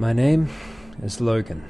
My name is Logan.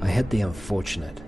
I had the unfortunate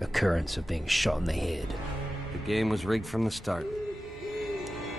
occurrence of being shot in the head. The game was rigged from the start.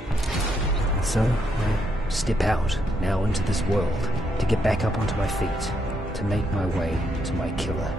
And so I step out now into this world to get back up onto my feet, to make my way to my killer,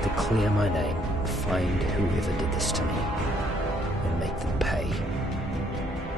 to clear my name, find whoever did this to me, and make them pay.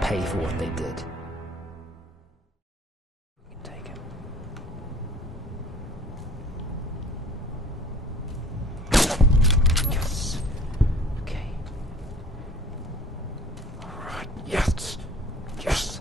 Pay for what they did. You can take him. Yes. Okay. Alright, yes. Yes.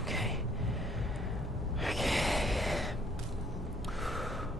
Okay. Okay.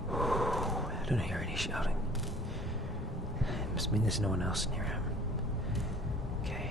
I don't hear any shouting. It must mean there's no one else near him. Okay.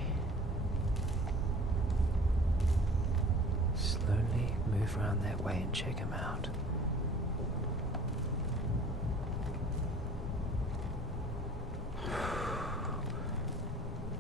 Slowly move around that way and check him out.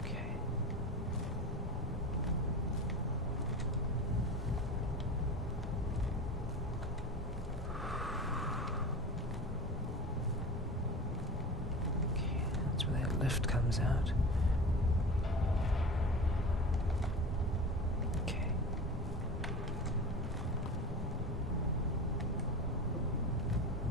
Okay. Okay, that's where that lift comes out. Okay.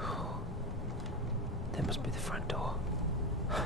That must be the front door.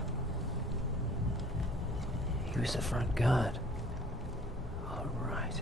He was the front guard. Alright.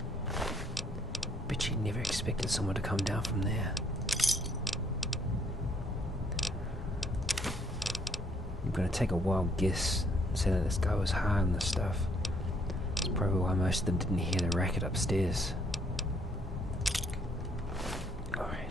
Bet she never expected someone to come down from there. I'm gonna take a wild guess and say that this guy was high on the stuff. That's probably why most of them didn't hear the racket upstairs. Alright.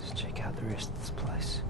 Let's check out the rest of this place.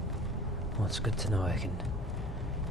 Well, it's good to know I can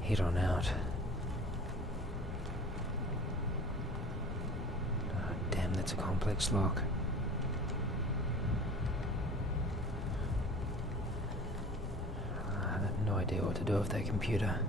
head on out. Oh, damn, that's a complex lock. I have no idea what to do with that computer.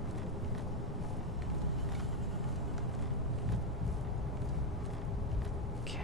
Okay.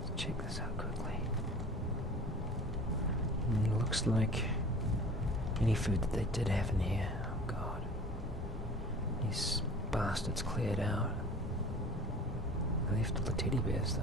Let's check this out quickly. Mm, looks like any food that they did have in here. Oh god. These bastards cleared out. Left all the teddy bears though.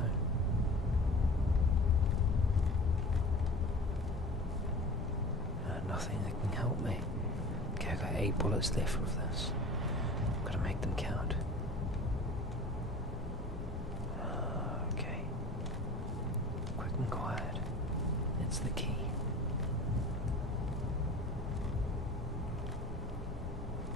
Uh, nothing that can help me. Okay, I've got eight bullets left with this. Gotta make them count. Okay. Quick and quiet. It's the key.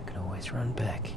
I can always run back,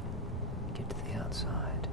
get to the outside.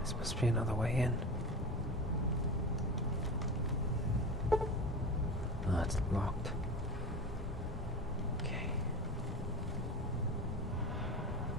This must be another way in. Oh, it's locked. Okay.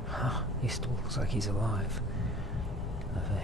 Huh, he still looks like he's alive.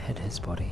Hit his body.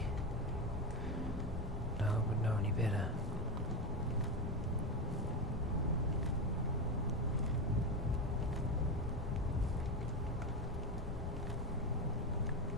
No one would know any better.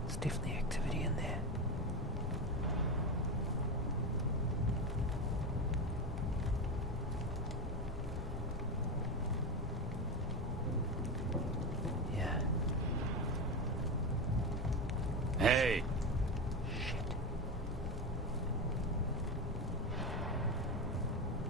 There's definitely activity in there. Yeah. Hey! Shit.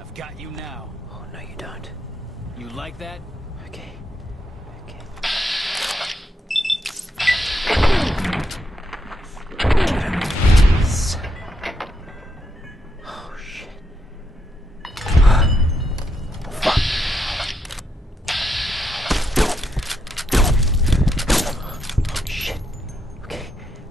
I've got you now. Oh, no, you don't. You like that?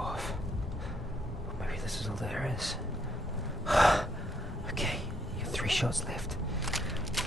Off. Maybe this is all there is. okay, you have three shots left.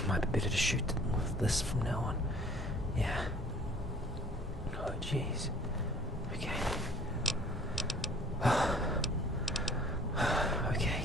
Might be better to shoot with this from now on. Yeah. Oh, jeez. Okay. okay.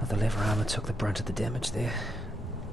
Oh, the leather armor took the brunt of the damage there.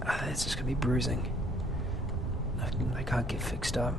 Ah, it's just gonna be bruising. I, I can't get fixed up.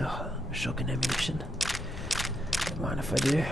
Oh, shotgun ammunition. Don't mind if I do.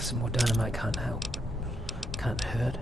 Some more dynamite can't help. Can't hurt.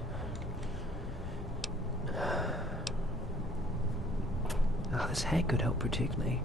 Oh, this hat could help protect me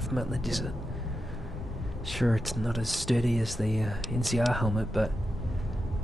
from out in the desert. Sure, it's not as sturdy as the uh, NCR helmet, but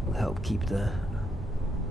will help keep the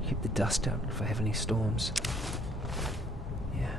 keep the dust out if I have any storms. Yeah,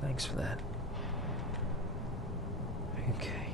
thanks for that. Okay.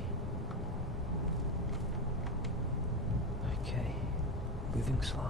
Okay, moving slow.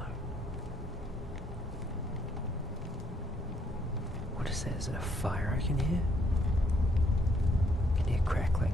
What is that? Is it a fire I can hear? I can hear crackling.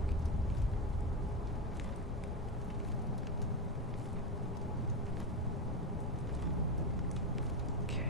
Okay.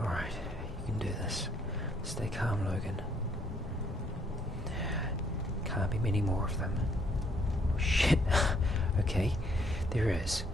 Alright, you can do this. Stay calm, Logan. Can't be many more of them. Oh, shit. okay, there is.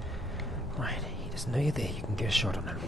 Right, he doesn't know you're there. You can get a shot on him.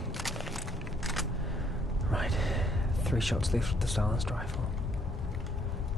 Right, three shots left with the silenced rifle.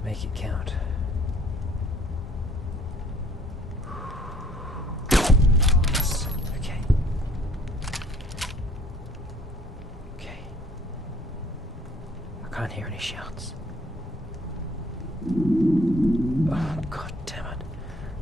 Make it count. Yes, okay. Okay. I can't hear any shouts. Oh, god damn it.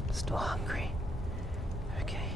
I'm still hungry. Okay.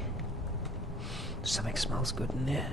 Something smells good in there.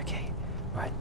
Okay, right.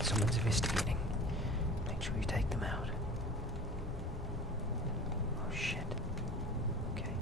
Someone's investigating. Make sure you take them out. Oh shit. Okay.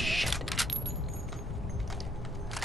Shit.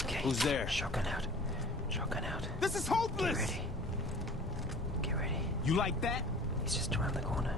Okay. Who's there? Shotgun out. Shotgun out. This is hopeless! Get ready. Get ready. You like that? He's just around the corner.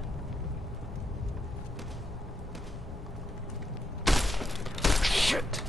Shit!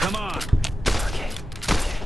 Come on! okay, okay.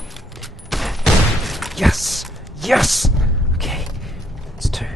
Yes! Yes! Okay, that's two.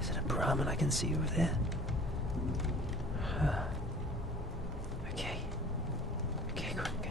Is it a Brahmin There? Okay. Okay, quick.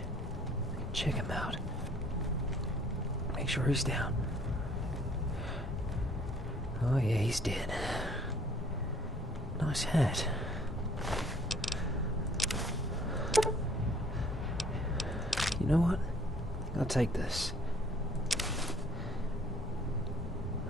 Check him out. Make sure he's down. Oh, yeah, he's dead. Nice hat. You know what? I'll take this.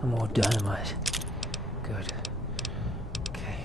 I'm all dynamite. Good. Okay.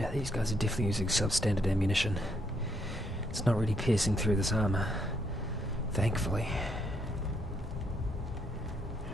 Yeah, these guys are definitely using substandard ammunition. It's not really piercing through this armor. Thankfully.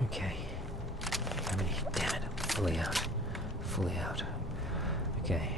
Okay. How many? Damn it. Fully out. Fully out. Okay.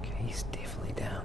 Okay, he's definitely down.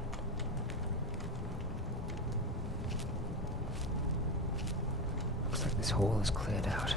Looks like this hole is cleared out.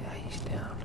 Yeah, he's down.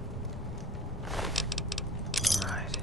Alright.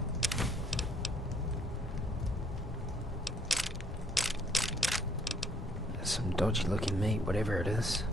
There's some dodgy looking meat, whatever it is.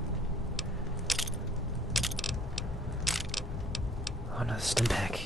Oh, another stim pack.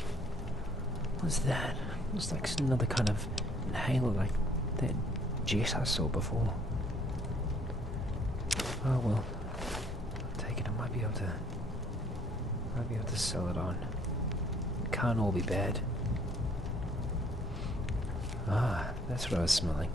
What's that? Looks like another kind of inhaler like that jet I saw before. Oh well. I'll take it. I might be able to. Might be able to sell it on. It can't all be bad. Ah, that's what I was smelling.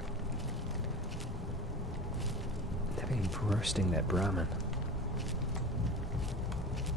They've been roasting that Brahmin.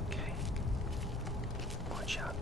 Okay. Watch out.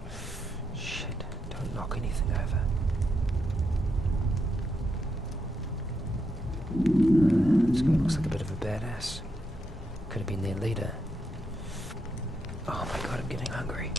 Shit. Don't knock anything over. Uh, this guy looks like a bit of a badass. Could have been their leader. Oh my god, I'm getting hungry.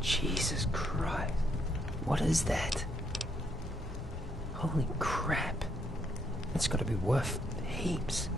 Jesus Christ. What is that? Holy crap. It's gotta be worth heaps.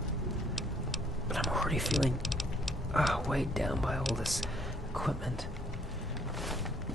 But I'm already feeling ah, weighed down by all this equipment.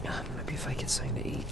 Ah, Maybe if I get something to eat.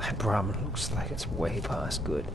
That ramen looks like it's way past good.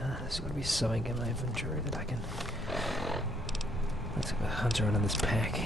Uh, there's gotta be something in my inventory that I can. Let's go hunt around in this pack.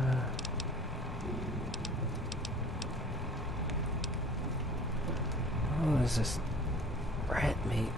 Uh, oh, there's this rat meat.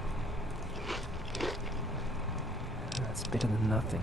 That's better than nothing.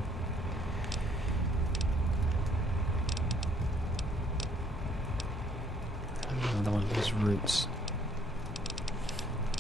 Another one of those roots.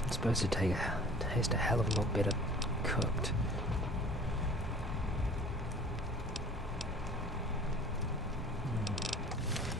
It's supposed to take a, taste a hell of a lot better cooked. Hmm.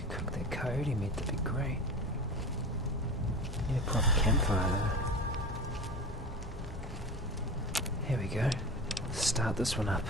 Cook that coyote meat, that'd be great. Need a proper campfire though. Here we go. Start this one up.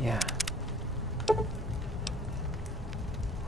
Yeah.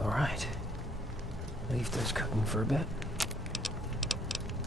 Alright. Leave those cooking for a bit.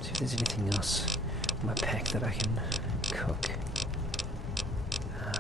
See if there's anything else in my pack that I can cook. Uh,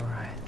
Alright.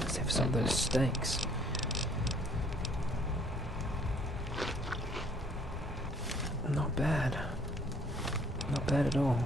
Let's have some of those steaks. Not bad. Not bad at all.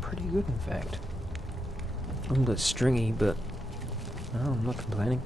Pretty good, in fact. A little bit stringy, but I'm not complaining.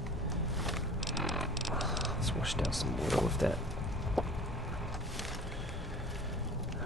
Wash down some water with that.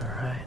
Alright.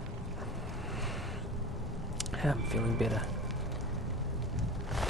I'm feeling better.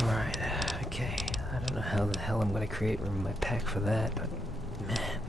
Alright, okay. I don't know how the hell I'm gonna create room in my pack for that, but man,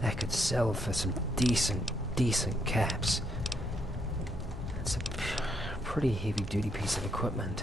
that could sell for some decent, decent caps. That's a pretty heavy duty piece of equipment.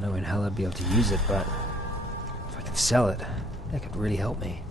Knowing how I'd be able to use it, but if I could sell it, that could really help me.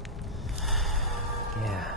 Yeah.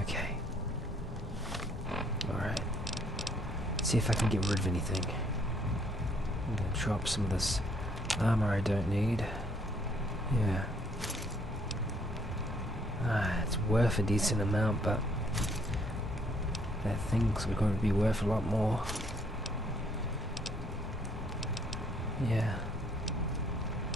Okay. Alright. See if I can get rid of anything. I'm gonna drop some of this armor I don't need. Yeah. Ah, it's worth a decent amount, but that thing's going to be worth a lot more. Yeah.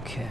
Okay.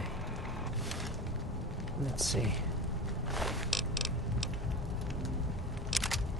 Let's see.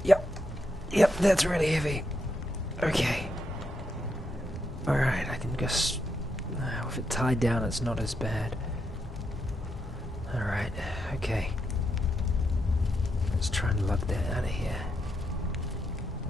Yep. Yep, that's really heavy. Okay. Alright, I can just. Uh, with it tied down, it's not as bad. Alright, okay. Let's try and lug that out of here.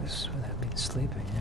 This without been sleeping, eh?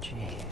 Jeez.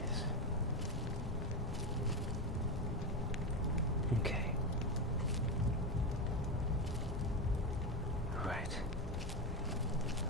Okay. Right.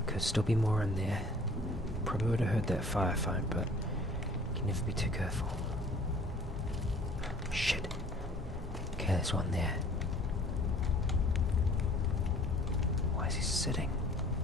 Could still be more in there. Probably would have heard that firefight, but can never be too careful. Shit. Okay, there's one there. Why is he sitting?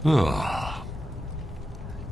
Oh,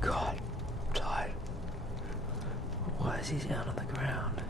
God, I'm tired. Why is he down on the ground?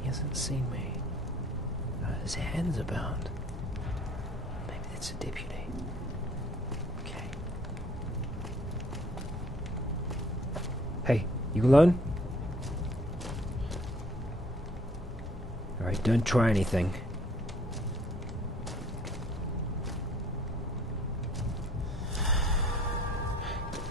He hasn't seen me. Uh, his hands are bound. Maybe that's a deputy. Okay. Hey, you alone? Alright, don't try anything.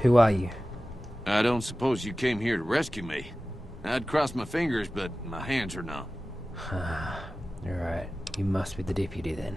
Who are you? I don't suppose you came here to rescue me. I'd cross my fingers, but my hands are numb. Alright, you must be the deputy then.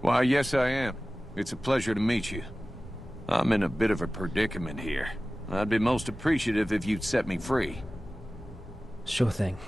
Why, yes, I am. It's a pleasure to meet you. I'm in a bit of a predicament here. I'd be most appreciative if you'd set me free. Sure thing.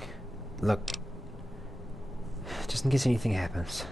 Look, just in case anything happens,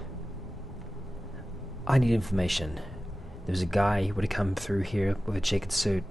I need information. There was a guy who would have come through here with a checkered suit.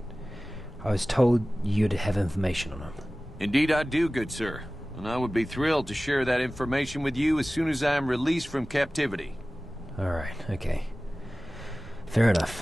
I was told you'd have information on him. Indeed I do, good sir. and I would be thrilled to share that information with you as soon as I am released from captivity. Alright, okay. Fair enough.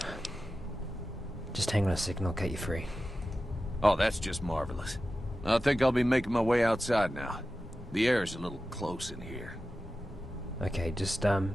Just hang on a second, I'll cut you free. Oh, that's just marvelous. I think I'll be making my way outside now. The air's a little close in here. Okay, just, um...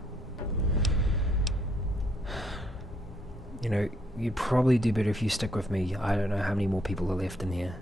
You know, you'd probably do better if you stick with me. I don't know how many more people are left in here.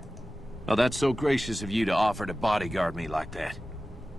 Oh, that's so gracious of you to offer to bodyguard me like that.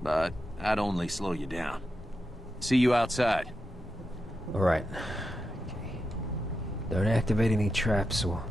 But I'd only slow you down. See you outside. Alright. Don't activate any traps or...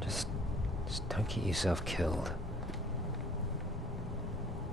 Just... Just don't get yourself killed.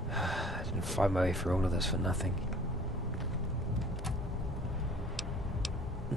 I didn't find my way through all of this for nothing.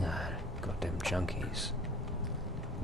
Ah, goddamn junkies.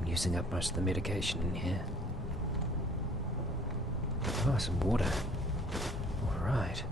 I'm using up most of the medication in here. Oh, some water. Alright.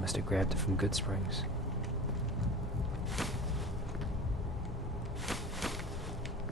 Must have grabbed it from Goodsprings.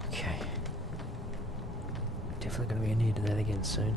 Okay. Definitely gonna be in need of that again soon.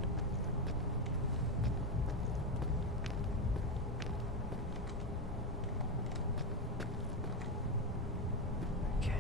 Okay.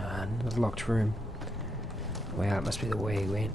Ah, another locked room. Way out must be the way he went.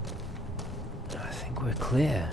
I think we're clear.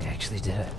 We actually did it.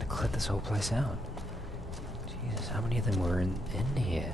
We cleared this whole place out. Jesus, how many of them were in, in here?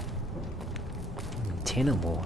Ten or more.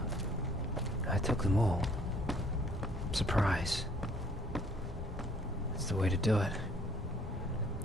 I took them all. Surprise. That's the way to do it.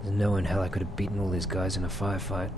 There's no in hell I could have beaten all these guys in a firefight.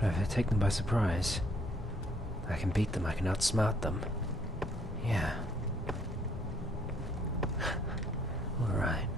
But if I take them by surprise, I can beat them, I can outsmart them. Yeah. Alright.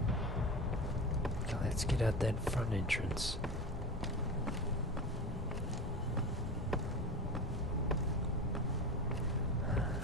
Let's get out that front entrance.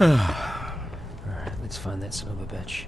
Alright, let's find that son of a bitch.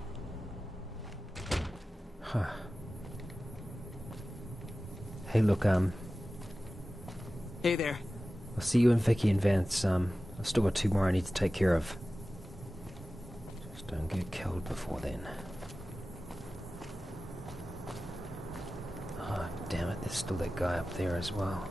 Huh. Hey, look, um, Hey there. I'll see you and Vikki and Vance. Um, I've still got two more I need to take care of. Just don't get killed before then. Oh, damn it, there's still that guy up there as well.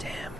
Damn.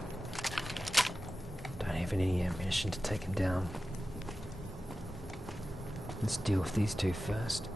Don't any ammunition to take him down. Let's deal with these two first.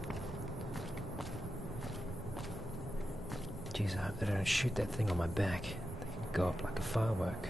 Jeez, I hope they don't shoot that thing on my back. They can go up like a firework.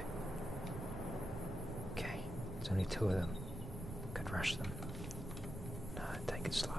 Okay, there's only two of them. Could rush them. No, take it slow.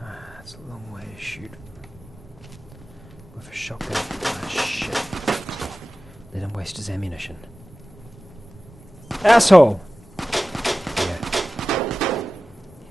Ah, that's a long way to shoot. With a shotgun. Ah, shit. Let him waste his ammunition. Asshole! Yeah.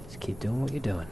Just keep doing what you're doing.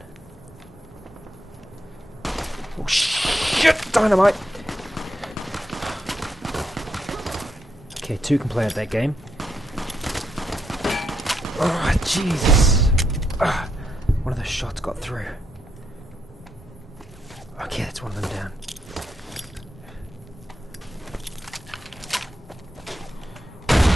Oh shit! Dynamite! Okay, two can play at that game. Oh, Jesus! Ah, one of those shots got through. Okay, that's one of them down.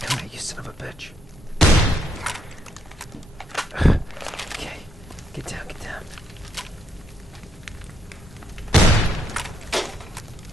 Come here, you son of a bitch. Okay, get down, get down.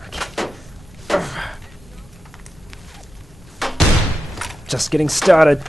Okay. Just getting started.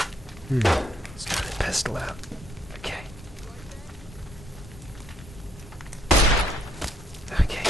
Hmm. Let's try the pistol out. Okay. Okay.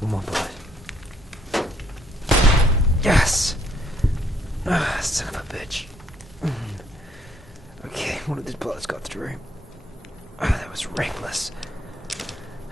One more bullet. Yes! Ah, son of a bitch. Mm. Okay, one of these bullets got through. Ah, that was reckless.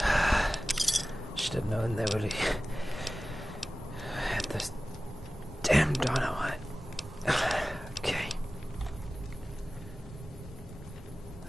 Should have known they would have this damn dynamite. Okay.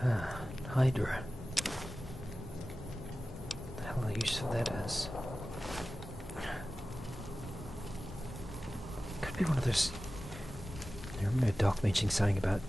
Ah, Hydra. The hell are use of that is? Could be one of those. I remember Doc mentioning something about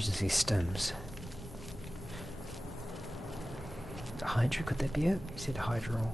Emergency stims. Hydra, could that be it? You said hydro.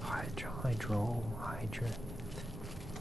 Hydra, hydro, hydra.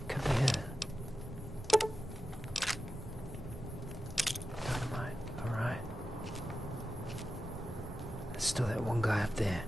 Could be it. Dynamite, alright. There's still that one guy up there.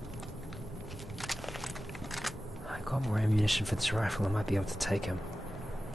I got more ammunition for this rifle, I might be able to take him.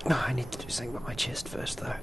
No, I need to do something about my chest first, though.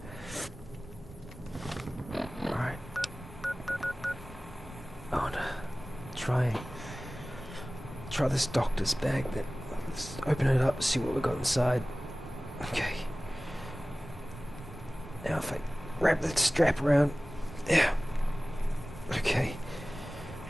Alright. Oh no. Try. Try this doctor's bag then. Let's open it up, see what we got inside. Okay. Now if I wrap that strap around. Yeah. Okay.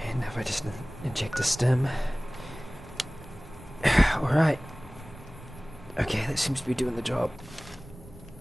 And if I just inject a stim. Alright. Okay, that seems to be doing the job.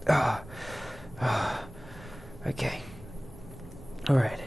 Ah. Ah. Okay. Alright.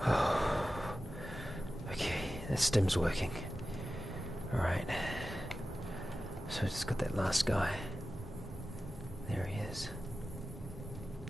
okay, that stim's working. Alright. So I just got that last guy. There he is.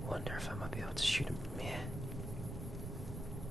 Wonder if I might be able to shoot him from here.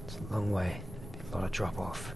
It's a long way. A lot of drop off.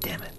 Damn it.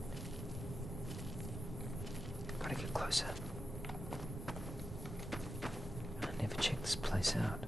Gotta get closer. I never checked this place out.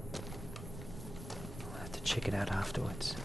I'll have to check it out afterwards.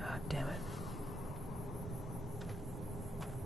Ah, damn it.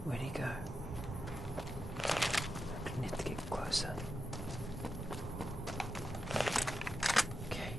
Where'd he go? I need to get closer. Okay.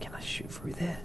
Can I shoot through there?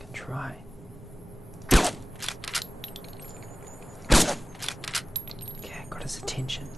Can try. Okay, got his attention.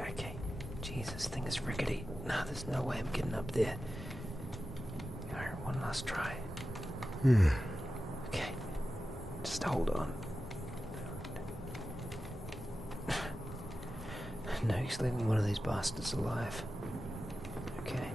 Okay. Jesus, thing is rickety. No, there's no way I'm getting up there. Alright, one last try. Hmm. Okay. Just hold on. He's leaving one of these bastards alive. Okay.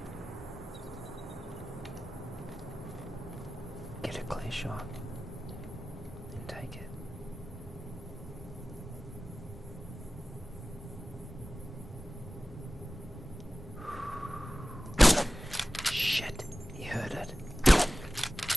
Get a clear shot. And take it. Shit, he heard it.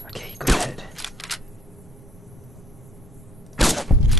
Okay, go ahead.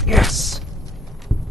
Yes!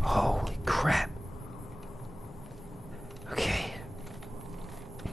Holy crap. Okay.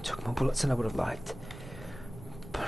Took more bullets than I would have liked. But,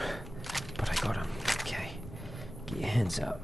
but I got him. Okay. Get your hands up.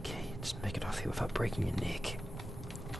Okay, just make it off here without breaking your neck.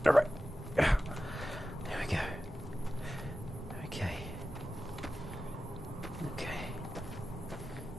Alright. There we go. Okay. Okay.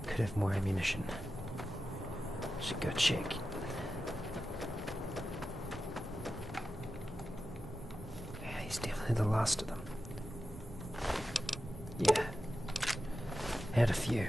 Could have more ammunition. Should go check. Yeah, he's definitely the last of them. Yeah. Had a few.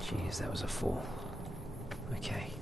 Jeez, that was a fall. Okay.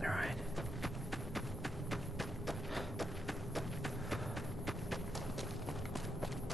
Alright.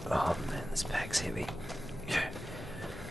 Oh man, this bag's heavy.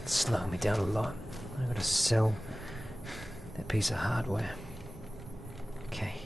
It's slowing me down a lot. I've gotta sell that piece of hardware. Okay.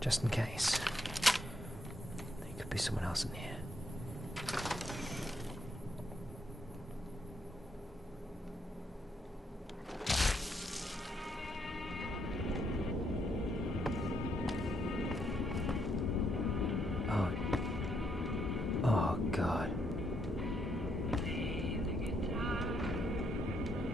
Just in case. There could be someone else in here.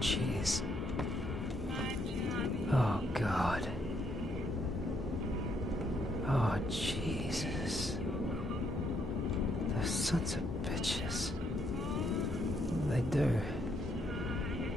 Jeez. Oh, God. Oh, Jesus. Those sons of bitches. They do.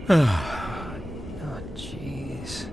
oh, jeez.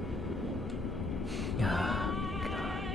Oh, God.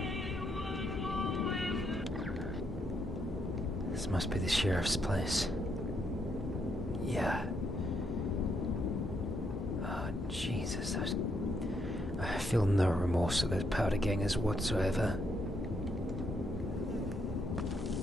This must be the sheriff's place. Yeah. Oh, Jesus, those. I feel no remorse for those powder gangers whatsoever.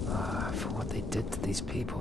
Ah, for what they did to these people.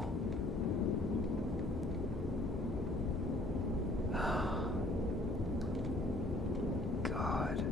God.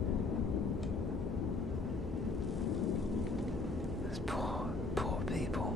Those poor, poor people.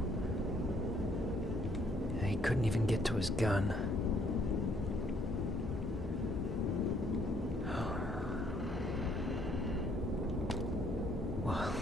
He couldn't even get to his gun. Well,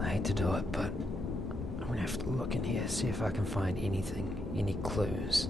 I hate to do it, but I'm gonna have to look in here, see if I can find anything, any clues.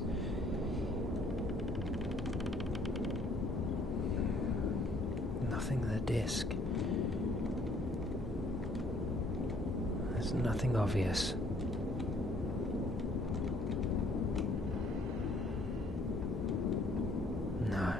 Nothing in the desk. There's nothing obvious. No.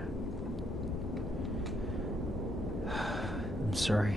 I'm sorry.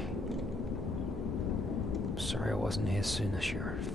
I'm sorry I wasn't here sooner, Sheriff.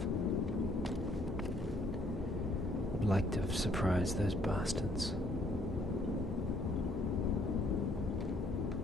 Like to have surprised those bastards.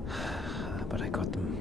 But I got them.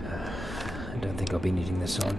I don't think I'll be needing this on.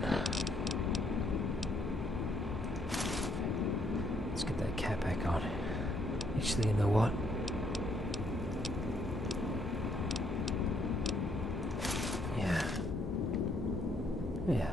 Let's get that cap back on. Actually, you know what? Yeah. Yeah.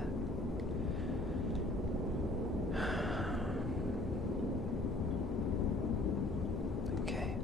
Okay.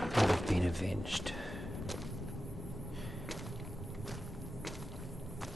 I've been avenged.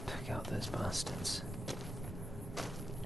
Took out those bastards.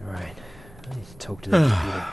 Alright, I need to talk to the computer.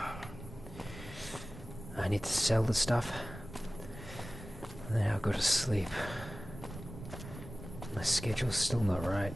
I need to sell the stuff. And then I'll go to sleep. My schedule's still not right.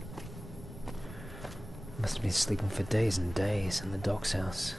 Must have been sleeping for days and days in the doc's house.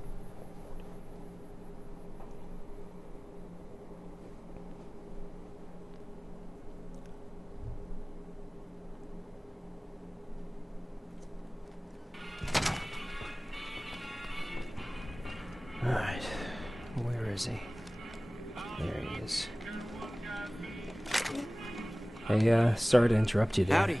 Sorry to interrupt you there. Howdy.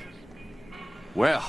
Well,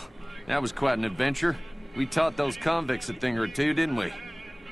that was quite an adventure. We taught those convicts a thing or two, didn't we?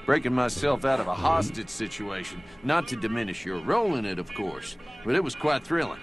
Breaking myself out of a hostage situation. Not to diminish your role in it, of course, but it was quite thrilling.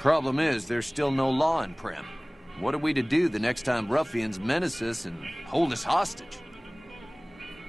Problem is, there's still no law in Primm. What are we to do the next time ruffians menace us and hold us hostage?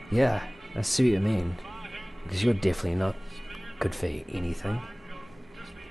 Yeah, I see what you mean. Because you're definitely not good for anything.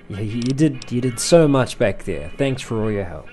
Yeah, you you did you did so much back there. Thanks for all your help.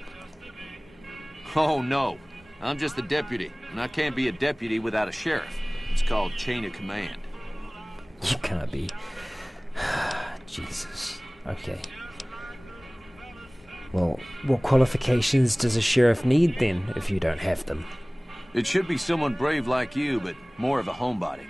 Oh, no. I'm just a deputy, and I can't be a deputy without a sheriff. It's called chain of command. You can't be. Jesus. Okay. Well, what qualifications does a sheriff need then, if you don't have them? It should be someone brave like you, but more of a homebody.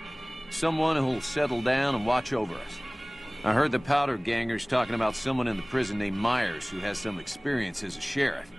Someone who'll settle down and watch over us. I heard the powder gangers talking about someone in the prison named Meyers who has some experience as a sheriff.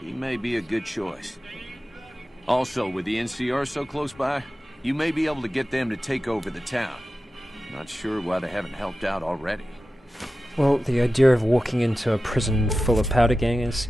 He may be a good choice. Also, with the NCR so close by, you may be able to get them to take over the town. Not sure why they haven't helped out already. Well, the idea of walking into a prison full of powder gangers.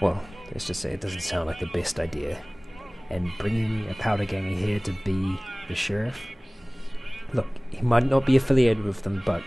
Well, let's just say it doesn't sound like the best idea. And bringing a powder ganger here to be the sheriff? Look, he might not be affiliated with them, but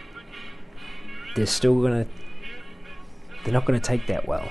they're still gonna. They're not gonna take that well.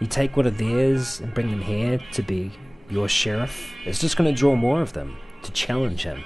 You take one of theirs and bring them here to be your sheriff, it's just gonna draw more of them to challenge him.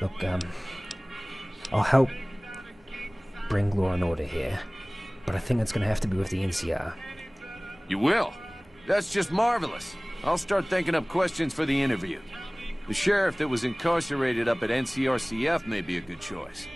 Look, um. I'll help bring law and order here, but I think it's gonna have to be with the NCR. You will? That's just marvelous. I'll start thinking up questions for the interview. The sheriff that was incarcerated up at NCRCF may be a good choice.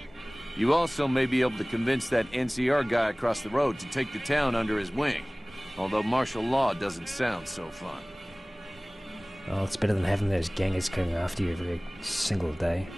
You also may be able to convince that NCR guy across the road to take the town under his wing. Although martial law doesn't sound so fun. Well, it's better than having those gangers coming after you every single day.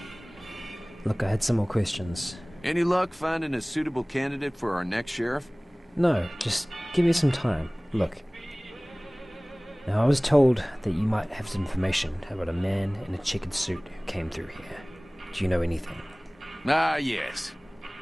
Look, I had some more questions. Any luck finding a suitable candidate for our next sheriff? No, just give me some time. Look, Now, I was told that you might have some information about a man in a checkered suit who came through here. Do you know anything? Ah, yes.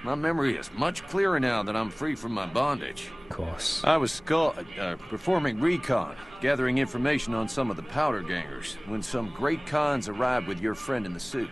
My memory is much clearer now that I'm free from my bondage. Of course. I was skull, uh, performing recon, gathering information on some of the powder gangers, when some Great Khans arrived with your friend in the suit.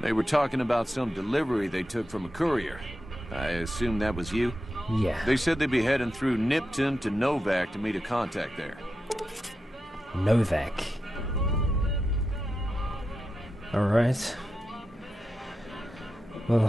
They were talking about some delivery they took from a courier. I assume that was you? Yeah. They said they'd be heading through Nipton to Novak to meet a contact there. Novak. Alright. Well,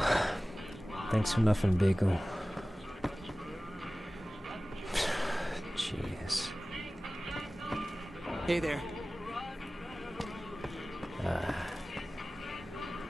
thanks for nothing, Beagle. Jeez. Hey there.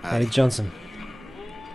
Howdy, Johnson.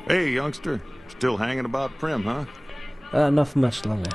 Hey, youngster. Still hanging about Primm, huh? Uh, not for much longer.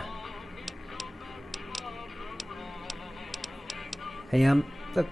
Hey, um, look,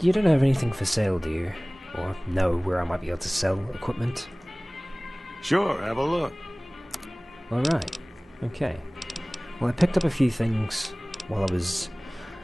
you don't have anything for sale, do you? Or know where I might be able to sell equipment? Sure, have a look. Alright, okay. Well, I picked up a few things while I was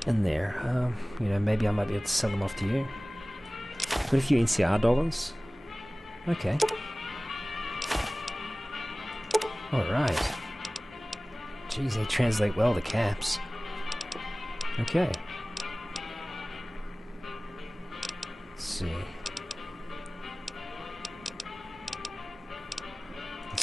in there. Um, you know, maybe I might be able to sell them off to you. Got a few NCR dollars. Okay. Alright. Geez, they translate well the caps. Okay.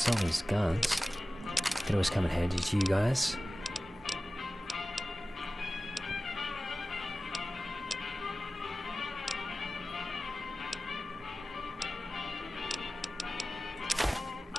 Sell these guns. Could always come handy to you guys.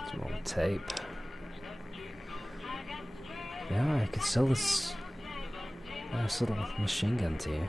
Some old tape. Yeah, I could sell this nice little machine gun to you.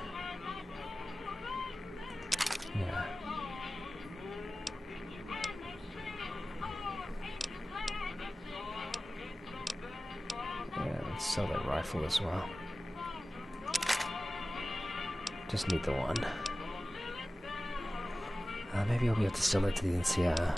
As well. Just need the one. Uh, maybe I'll be able to sell it to the NCR.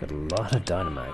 Got a lot of dynamite.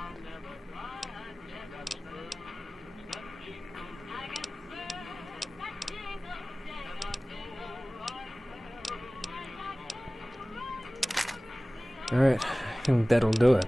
Alright, I think that'll do it.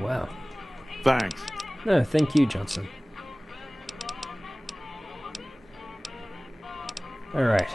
Wow. Thanks. No, thank you, Johnson. Alright.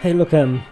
Hey, look, um,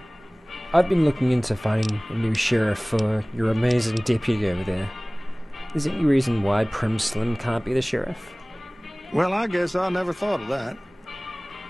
I've been looking into finding a new sheriff for your amazing deputy over there. Is there any reason why Primm Slim can't be the sheriff? Well, I guess I never thought of that.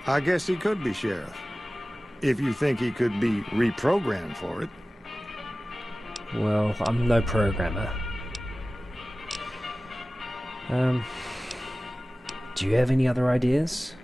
I guess he could be sheriff. If you think he could be reprogrammed for it. Well, I'm no programmer. Um, do you have any other ideas?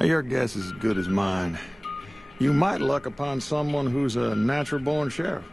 Your guess is as good as mine. You might luck upon someone who's a natural born sheriff.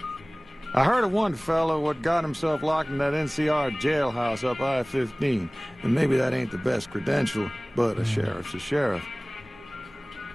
I heard of one fellow what got himself locked in that NCR jailhouse up I-15, and maybe that ain't the best credential, but a sheriff's a sheriff.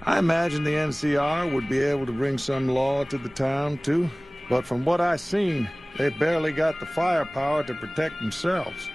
I imagine the NCR would be able to bring some law to the town, too, but from what I've seen, they barely got the firepower to protect themselves.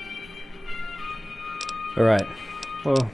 Alright. Well,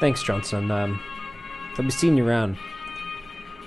thanks, Johnson. Um, I'll be seeing you around.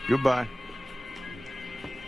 Goodbye.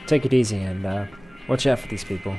Take it easy and uh, watch out for these people.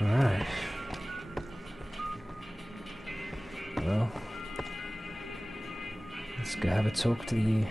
Alright. Well, let's go have a talk to the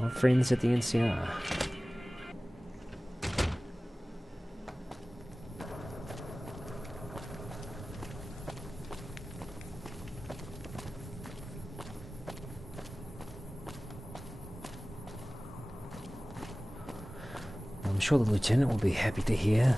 old friends at the NCR. Sure the lieutenant will be happy to hear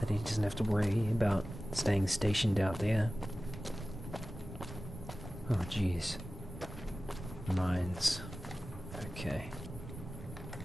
that he doesn't have to worry about staying stationed out there. Oh, jeez. Mines. Okay.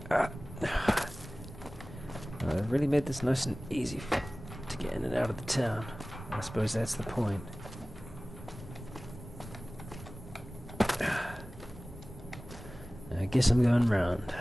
Ah. They really made this nice and easy to get in and out of the town. I suppose that's the point. I guess I'm going round.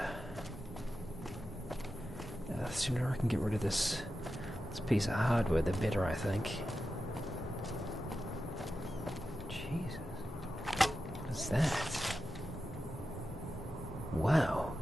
Sooner I can get rid of this this piece of hardware, the better, I think. Jesus. What is that? Wow.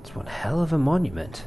It's one hell of a monument.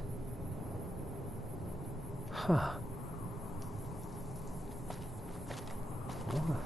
Huh. Oh.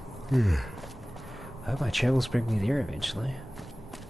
I hope my travels bring me there eventually.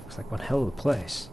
Looks like one hell of a place.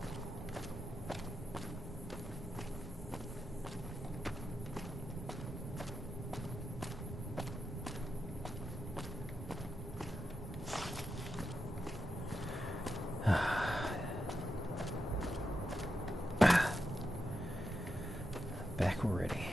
Back already.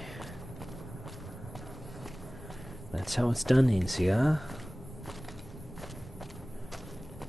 That's how it's done, NCR.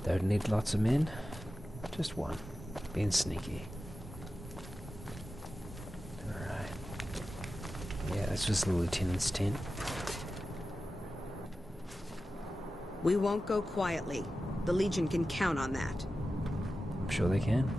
Don't need lots of men, just one. Being sneaky. Alright. Yeah, this was the lieutenant's tent. We won't go quietly. The Legion can count on that. I'm sure they can.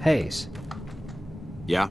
Hayes. Yeah?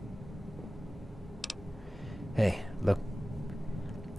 Hey, look.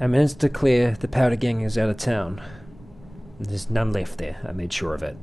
I managed to clear the powder gang is out of town. There's none left there, I made sure of it.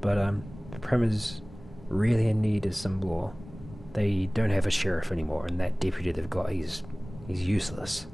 But, um, Primm is really in need of some law. They don't have a sheriff anymore, and that deputy they've got, he's. he's useless.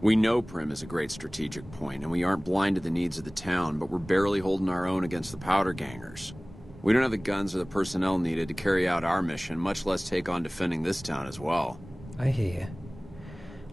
We know Primm is a great strategic point, and we aren't blind to the needs of the town, but we're barely holding our own against the powder gangers. We don't have the guns or the personnel needed to carry out our mission, much less take on defending this town as well. I hear you.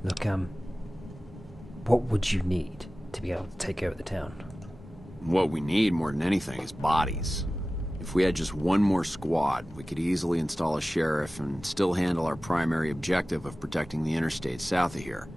Look, um. What would you need to be able to take over the town? What we need more than anything is bodies. If we had just one more squad, we could easily install a sheriff and still handle our primary objective of protecting the interstate south of here.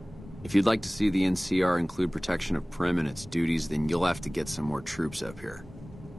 If you'd like to see the NCR include protection of Primm and its duties, then you'll have to get some more troops up here.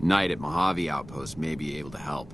Knight at Mojave Outpost may be able to help.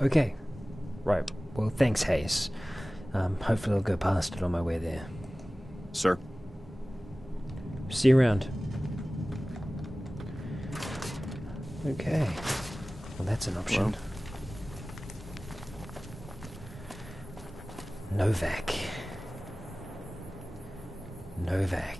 Okay. Right. Well, thanks, Hayes. Um, hopefully I'll go past it on my way there. Sir? See you around. Okay. Well, that's an option. Novak. Novak.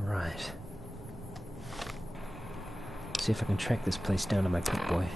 Right. See if I can track this place down to my Pip-Boy.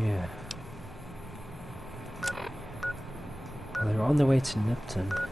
Yeah. Well, they're on their way to Nipton.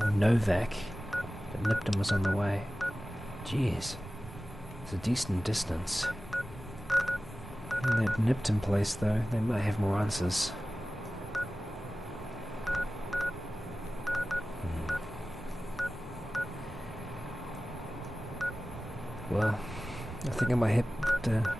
Or Novak. But Nipton was on the way. Jeez. It's a decent distance. In that Nipton place, though, they might have more answers. Hmm. Well, I think I might head, uh,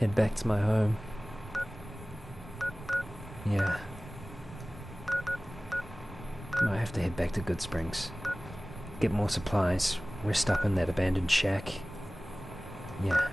head back to my home. Yeah. Might have to head back to Goodsprings. Get more supplies. Rest up in that abandoned shack. Yeah.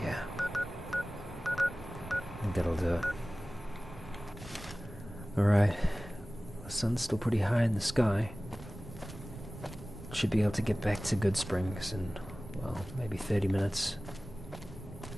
Yeah. I think that'll do it. Alright. The sun's still pretty high in the sky. Should be able to get back to Goodsprings in, well, maybe 30 minutes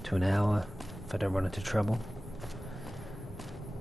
to an hour if I don't run into trouble.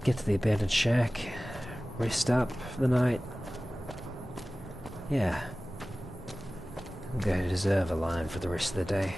Get to the abandoned shack, rest up for the night. Yeah. I'm going to deserve a line for the rest of the day.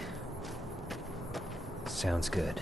Sounds good.